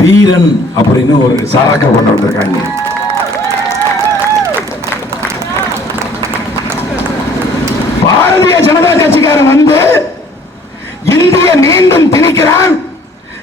வீரன் அப்படின்னு ஒரு சரக்க கொண்டு வந்திருக்காங்க. பாரதிய ஜனதா கட்சிக்காரன் வந்து இந்திய மீண்டும் திணிக்கிறான்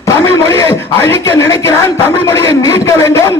தமிழ் மொழியை அழிக்க நினைக்கிறான் தமிழ் மொழியை மீட்க வேண்டும்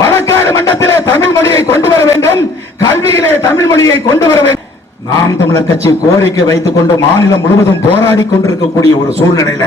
வழக்காடு மன்றத்திலே தமிழ் மொழியை கொண்டு வர வேண்டும் கல்வியிலே தமிழ் மொழியை கொண்டு வர வேண்டும். நாம் தமிழர் கட்சி கோரிக்கை வைத்துக் கொண்டு மாநிலம் முழுவதும் போராடி கொண்டிருக்கக்கூடிய ஒரு சூழ்நிலையில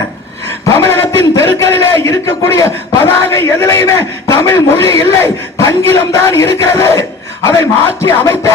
தமிழகத்தின் தெருக்களிலே இருக்கக்கூடிய பதாகை எதிலையுமே தமிழ் மொழி இல்லை தங்கிலம் தான் இருக்கிறது. அதை மாற்றி அமைத்த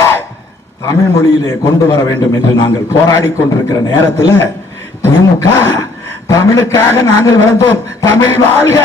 தமிழ் மொழியிலே கொண்டு வர வேண்டும் என்று நாங்கள் போராடி கொண்டிருக்கிற நேரத்தில் திமுக தமிழுக்காக நாங்கள் வளர்ந்தோம். தமிழ் வாழ்க.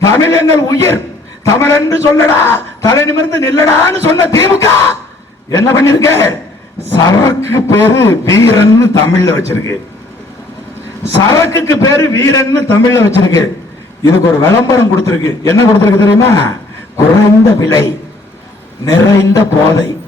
தமிழ் எங்கள் உயிர். தமிழ் என்று சொல்லடா தலை நிமிர்ந்து நில்லடான்னு சொன்ன திமுக என்ன பண்ணிருக்கேன் சரக்கு பேரு வீரன்னு தமிழ்ல வச்சிருக்கு. சரக்குக்கு பேரு வீரன்னு தமிழ்ல வச்சிருக்கு. இதுக்கு ஒரு விளம்பரம் கொடுத்திருக்கு. என்ன கொடுத்திருக்கு தெரியுமா? குறைந்த விலை நிறைந்த போதை.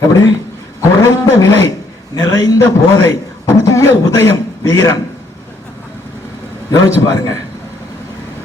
எப்படி? குறைந்த விலை நிறைந்த போதை புதிய உதயம் வீரன். யோசிச்சு பாருங்க.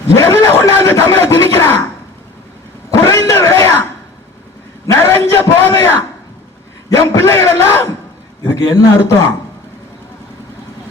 எதுல கொண்டாந்து தமிழ் திணிக்கிறான் குறைந்த விலையா நிறைஞ்ச போதையா என் பிள்ளைகள் எல்லாம் இதுக்கு என்ன அர்த்தம்?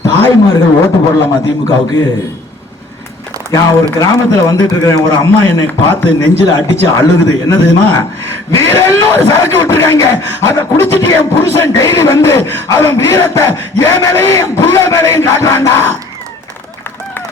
தாய்மார்கள் ஓட்டு போடலாமா திமுகவுக்கு? நான் ஒரு கிராமத்துல வந்துட்டு இருக்கிறேன். ஒரு அம்மா என்னை பார்த்து நெஞ்சில் அடிச்சு அழுகுது. என்ன தெரியுமா? வீரன்னு ஒரு சரக்கு விட்டுருக்காங்க. அதை குடிச்சிட்டு என் புருஷன் டெய்லி வந்து அவன் வீரத்தை என் மேலையும் என் புள்ள மேலையும் காட்டுறான்டா.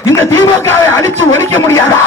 இந்த திமுகவை அழிச்சு ஒழிக்க முடியாதா?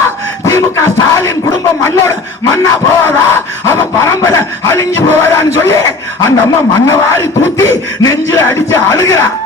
மண்ணா போவாதா அவன் பரம்பரை அழிஞ்சு போவாதான்னு சொல்லி அந்த அம்மா மண்ணை வாரி தூத்தி நெஞ்சில அடிச்சு அழுகிறான்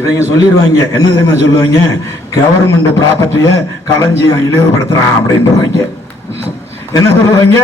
இவங்க சொல்லிடுவாங்க என்ன தெரியுமா சொல்லுவாங்க? கவர்மெண்ட் ப்ராப்பர்ட்டிய களஞ்சியம் இழிவுபடுத்துறான் அப்படின்றவாங்க என்ன சொல்லுவாங்க?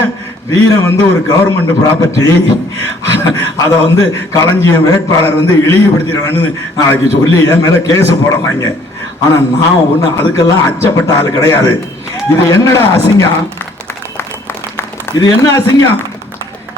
வீரன் வந்து ஒரு கவர்மெண்ட் ப்ராப்பர்ட்டி அதை வந்து களஞ்சியம் வேட்பாளர் வந்து இழிவுபடுத்திடுவான்னு நாளைக்கு சொல்லி என் மேலே கேஸ் போடுவாங்க. ஆனால் நான் ஒன்று அதுக்கெல்லாம் அச்சப்பட்ட ஆள் கிடையாது. இது என்னடா அசிங்கம்? இது என்ன அசிங்கம்?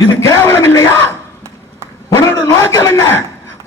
இது கேவலம் இல்லையா? உன்னோட நோக்கம் என்ன?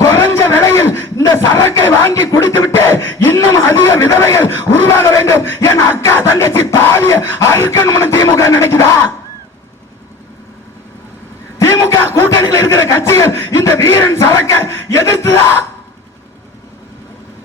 குறைஞ்ச விலையில் இந்த சரக்கை வாங்கி குடித்து விட்டு இன்னும் அதிக விதவைகள் உருவாக வேண்டும். என் அக்கா தங்கச்சி தாலிய அறுக்கணும்னு திமுக நினைக்குதா? திமுக கூட்டணியில் இருக்கிற கட்சிகள் இந்த வீரன் சரக்கை எதிர்த்துதா?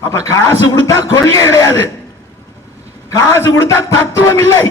அப்ப காசு கொடுத்தா கொள்கை கிடையாது. காசு கொடுத்தா தத்துவம் இல்லை.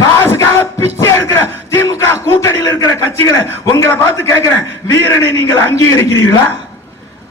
காசுக்காக பிச்சை எடுக்கிற திமுக கூட்டணியில் இருக்கிற கட்சிகளை உங்களை பார்த்து கேட்கிறேன். வீரனை நீங்கள் அங்கீகரிக்கிறீர்களா?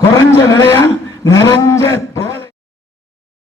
குறைஞ்ச விலையா? நிறைஞ்ச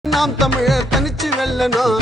நாம் தமிழர் தனிச்சு வெல்லணும்.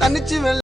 தனிச்சு வெல்ல